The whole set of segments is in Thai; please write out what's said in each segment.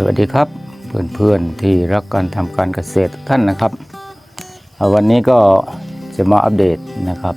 สวัสดีครับเพื่อนๆที่รักการทำการเกษตรท่านนะครับ วันนี้ก็จะมาอัปเดตนะครับ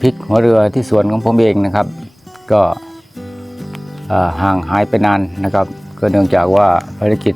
พริกหัวเรือที่สวนของผมเองนะครับ ก็ห่างหายไปนานนะครับ ก็เนื่องจากว่าภารกิจ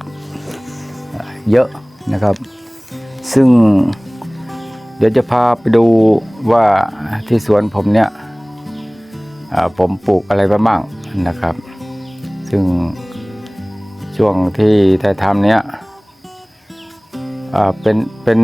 เยอะนะครับ ซึ่งเดี๋ยวจะพาไปดูว่าที่สวนผมเนี่ยผมปลูกอะไรไปบ้างนะครับ ซึ่ง ช่วงที่ถ่ายทำเนี้ยอ่าเป็นเป็น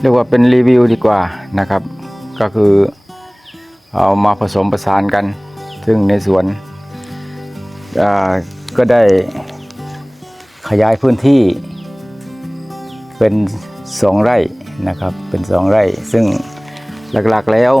เรียกว่าเป็นรีวิวดีกว่านะครับ ก็คือเอามาผสมประสานกัน ซึ่งในสวนอ่าก็ได้ขยายพื้นที่เป็นสองไร่นะครับ เป็นสองไร่ ซึ่งหลักๆแล้ว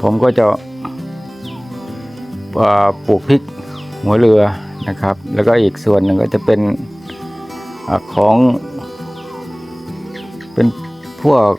ผมก็จะปลูกพริก หัวเรือนะครับ แล้วก็อีกส่วนหนึ่งก็จะเป็นอของเป็นพวก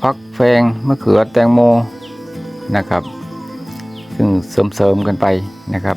ฟักแฟงมะเขือแตงโมนะครับ ซึ่งเสริมๆกันไปนะครับ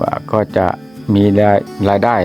ว่าก็จะมีรายรายได้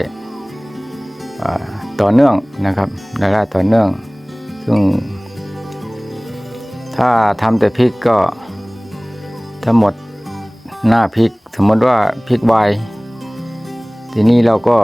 ต่อเนื่องนะครับรายได้ต่อเนื่อง ซึ่ง ถ้าทำแต่พริกก็ทั้งหมด หน้าพริก สมมติว่าพริกวายทีนี้เราก็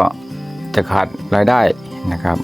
จะขาดรายได้นะครับ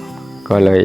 ก็เลย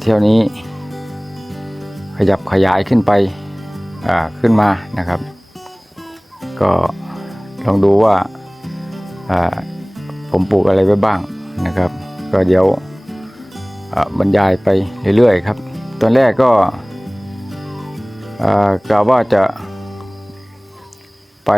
เที่ยวนี้ ขยับขยายขึ้นไปขึ้นมานะครับ ก็ลองดูว่าผมปลูกอะไรไว้บ้างนะครับ ก็เดี๋ยวบรรยายไปเรื่อยๆครับ ตอนแรกก็กล่าวว่าจะ ไป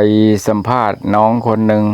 สัมภาษณ์น้องคนหนึ่ง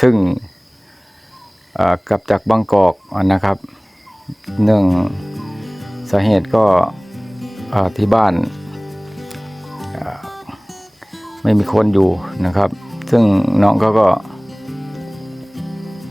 ซึ่งกลับจากบางกอกนะครับเนื่งสาเหตุก็ที่บ้านไม่มีคนอยู่นะครับ ซึ่งน้องเขาก็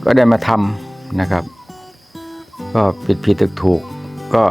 ก็ได้มาทำนะครับ ก็ผิดผิดถูกถูกก็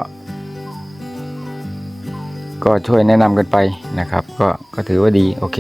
ก็ช่วยแนะนำกันไปนะครับ ก็ก็ถือว่าดี โอเค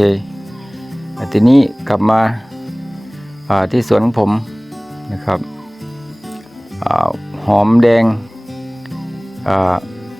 ทีนี้กลับมาาที่สวนของผมนะครับอหอมแดง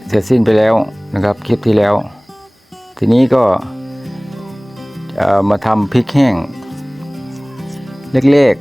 เสร็จสิ้นไปแล้วนะครับคลิปที่แล้ว ทีนี้ก็ามาทำพริกแห้งเล็ก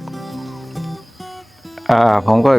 ๆผมก็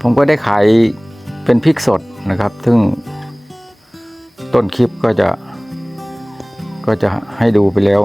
ผมก็ได้ขายเป็นพริกสดนะครับ ซึ่งต้นคลิปก็จะ ก็จะให้ดูไปแล้ว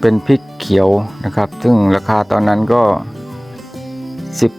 เป็นพริกเขียวนะครับ ซึ่งราคาตอนนั้นก็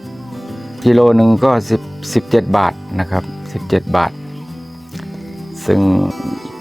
10กิโลหนึ่งก็10 17 บาทนะครับ 17 บาท ซึ่ง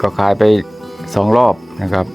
ก็ขายไปสองรอบนะครับ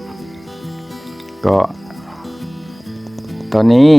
ก็ ตอนนี้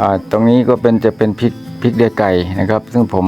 อ่าตรงนี้ก็เป็นจะเป็นพริกพริกเดือไก่นะครับ ซึ่งผม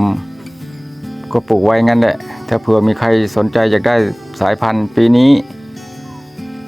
ก็ปลูกไว้งั้นแหละ ถ้าเผื่อมีใครสนใจอยากได้สายพันธุ์ปีนี้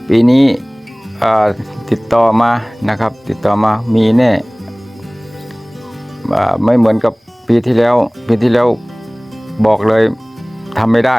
ปีนี้ติดต่อมานะครับ ติดต่อมามีแน่ไม่เหมือนกับปีที่แล้ว ปีที่แล้วบอกเลยทำไม่ได้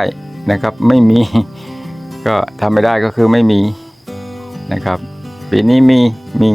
นะครับ ไม่มี ก็ทำไม่ได้ก็คือไม่มีนะครับ ปีนี้มีมี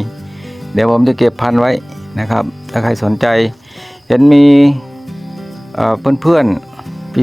เดี๋ยวผมจะเก็บพันธุ์ไว้นะครับ ถ้าใครสนใจ เห็นมีเอ่อเพื่อนๆ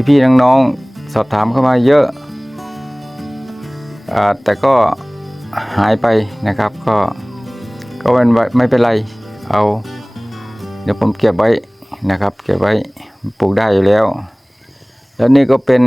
พี่ๆน้องๆสอบถามเข้ามาเยอะอแต่ก็หายไปนะครับ ก็ก็ไม่ไม่เป็นไรเอา เดี๋ยวผมเก็บไว้นะครับ เก็บไว้ปลูกได้อยู่แล้ว แล้วนี่ก็เป็น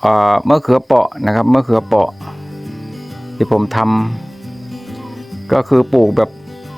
เอ่อมะเขือเปาะนะครับมะเขือเปาะ ที่ผมทำก็คือปลูกแบบ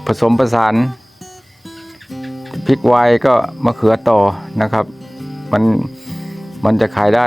ผสมผสานพริกไวก็มะเขือต่อนะครับ มันมันจะขายได้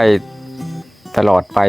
ตลอดไป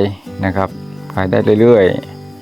นะครับ ขายได้เรื่อย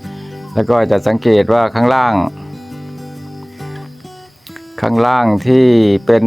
ๆ แล้วก็จะสังเกตว่าข้างล่าง ข้างล่างที่เป็น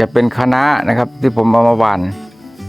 จะเป็นคณะนะครับที่ผมเอามาหว่าน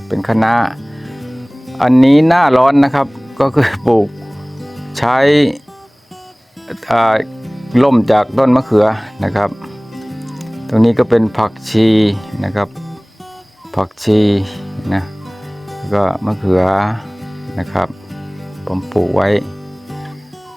เป็นคณะ อันนี้หน้าร้อนนะครับก็คือปลูกใช้ล่มจากต้นมะเขือนะครับ ตรงนี้ก็เป็นผักชีนะครับ ผักชีนะก็มะเขือนะครับ ผมปลูกไว้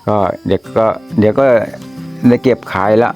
ก็เด็กก็เดี๋ยวก็ได้เก็บขายละ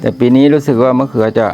แต่ปีนี้รู้สึกว่ามะเขือจะ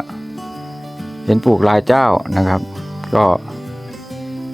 เห็นปลูกหลายเจ้านะครับ ก็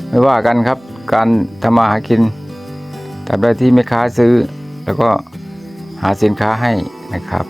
ไม่ว่ากันครับ การทำมาหากินทำได้ที่แม่ค้าซื้อ แล้วก็หาสินค้าให้นะครับ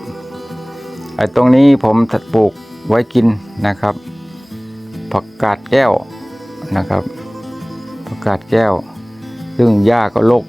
ไอ้ตรงนี้ผมปลูกไว้กินนะครับ ผักกาดแก้วนะครับ ผักกาดแก้ว ซึ่งหญ้าก็รก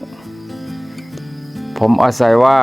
ผมอาศัยว่า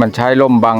มันใช้ล่มบัง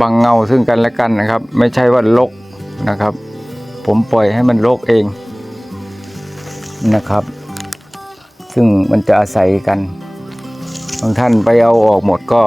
บังเงาซึ่งกันและกันนะครับ ไม่ใช่ว่าลกนะครับ ผมปล่อยให้มันรกเองนะครับ ซึ่งมันจะอาศัยกัน บางท่านไปเอาออกหมดก็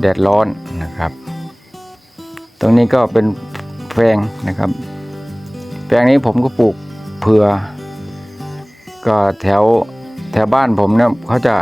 แดดร้อน นะครับ ตรงนี้ก็เป็นแปลงนะครับ แปลงนี้ผมก็ปลูกเผื่อ ก็แถวแถวบ้านผมเนี่ยเขาจะ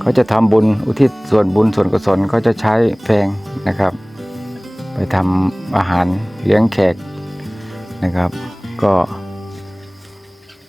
เขาจะทำบุญอุทิศส่วนบุญส่วนกุศลเขาจะใช้แพงนะครับ ไปทำอาหารเลี้ยงแขกนะครับ ก็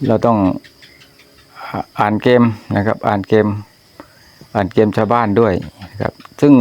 เราต้องอ่านเกมนะครับ อ่านเกม อ่านเกมชาวบ้านด้วย นะครับ ซึ่ง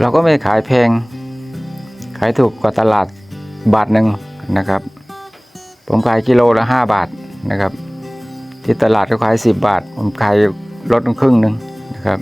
เราก็ไม่ขายแพง ขายถูกกว่าตลาดบาทหนึ่งนะครับ ผมขายกิโลละห้าบาทนะครับ ที่ตลาดก็ขายสิบบาท ผมขายลดครึ่งหนึ่งนะครับ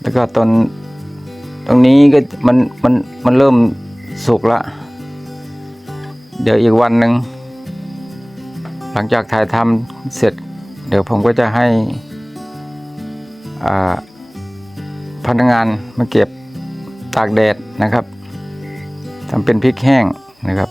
แล้วก็ตอนตรงนี้ก็มันมันมันเริ่มสุกละ เดี๋ยวอีกวันหนึ่งหลังจากถ่ายทำเสร็จ เดี๋ยวผมก็จะให้อ่า พนักงานมาเก็บตากแดดนะครับทำเป็นพริกแห้งนะครับ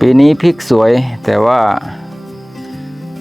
ปีนี้พริกสวยแต่ว่า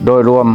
โดยรวม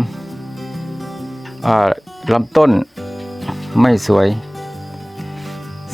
ลำต้นไม่สวย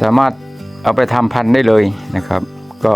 สามารถเอาไปทำพันธุ์ได้เลยนะครับ ก็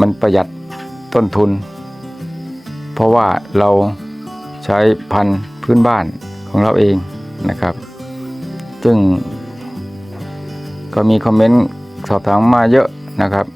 มันประหยัดต้นทุน เพราะว่าเราใช้พันธุ์พื้นบ้านของเราเองนะครับ ซึ่ง ก็มีคอมเมนต์สอบถามมาเยอะนะครับ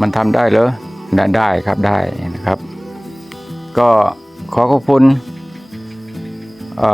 มันทำได้เหรอได้ได้ครับได้นะครับ ก็ขอขอบคุณอ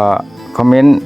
คอมเมนต์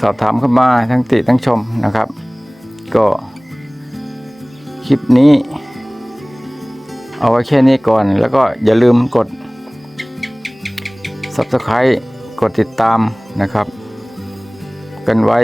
สอบถามเข้ามาทั้งติทั้งชมนะครับ ก็คลิปนี้ เอาไว้แค่นี้ก่อน แล้วก็อย่าลืมกด Subscribe กดติดตามนะครับ กันไว้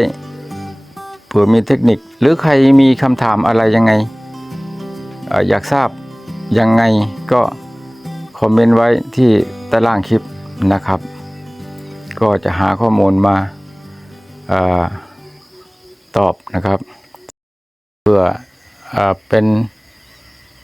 เผื่อมีเทคนิค หรือใครมีคำถามอะไรยังไงออยากทราบยังไงก็คอมเมนต์ไว้ที่ใต้ล่างคลิปนะครับ ก็จะหาข้อมูลมาอตอบนะครับ เพื่อเอเป็น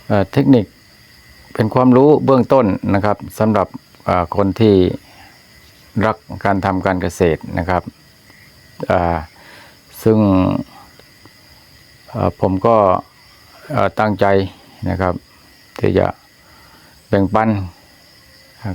เเทคนิคเป็นความรู้เบื้องต้นนะครับสำหรับคนที่รักการทำการเกษตรนะครับ ซึ่งผมก็ตั้งใจนะครับ ที่จะแบ่งปัน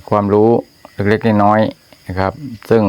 ความรู้เล็กๆน้อยๆนะครับ ซึ่ง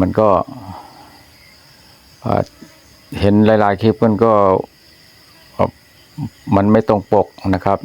มันก็เห็นหลายๆคลิปมันก็มันไม่ตรงปกนะครับ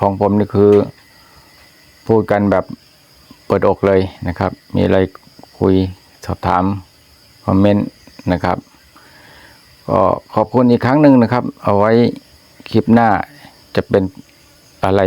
ของผมนี่คือพูดกันแบบเปิดอกเลยนะครับ มีอะไรคุย สอบถามคอมเมนต์นะครับ ก็ขอบคุณอีกครั้งหนึ่งนะครับ เอาไว้คลิปหน้าจะเป็นอะไร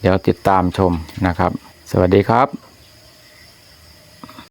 เดี๋ยวติดตามชมนะครับ สวัสดีครับ